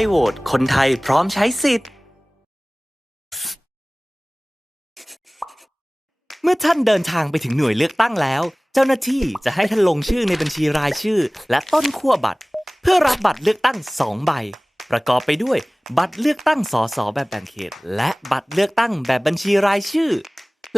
ยโหวตคนไทยพร้อมใช้สิทธิ์ เมื่อท่านเดินทางไปถึงหน่วยเลือกตั้งแล้ว เจ้าหน้าที่จะให้ท่านลงชื่อในบัญชีรายชื่อ และต้นขั้วบัตร เพื่อรับบัตรเลือกตั้ง 2 ใบ ประกอบไปด้วย บัตรเลือกตั้งสสแบบแบ่งเขต และบัตรเลือกตั้งแบบบัญชีรายชื่อ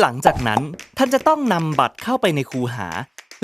หลังจากนั้นท่านจะต้องนำบัตรเข้าไปในคูหา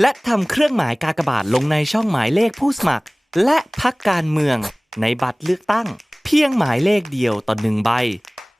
และทำเครื่องหมายกากบาทลงในช่องหมายเลขผู้สมัคร และพักการเมือง ในบัตรเลือกตั้ง เพียงหมายเลขเดียวต่อหนึ่งใบ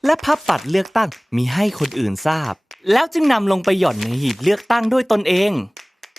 และพับบัตรเลือกตั้งมีให้คนอื่นทราบ แล้วจึงนำลงไปหย่อนในหีบเลือกตั้งด้วยตนเอง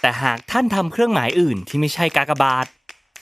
แต่หากท่านทำเครื่องหมายอื่นที่ไม่ใช่กากบาท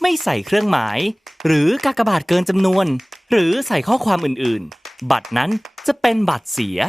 ไม่ใส่เครื่องหมาย หรือกากบาทเกินจำนวน หรือใส่ข้อความอื่นๆ บัตรนั้นจะเป็นบัตรเสีย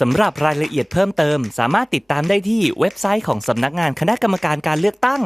สำหรับรายละเอียดเพิ่มเติม สามารถติดตามได้ที่เว็บไซต์ของสำนักงานคณะกรรมการการเลือกตั้ง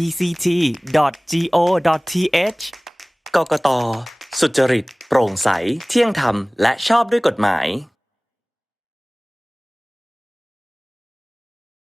ect.go.th กกตสุจริต โปร่งใส เที่ยงธรรม และชอบด้วยกฎหมาย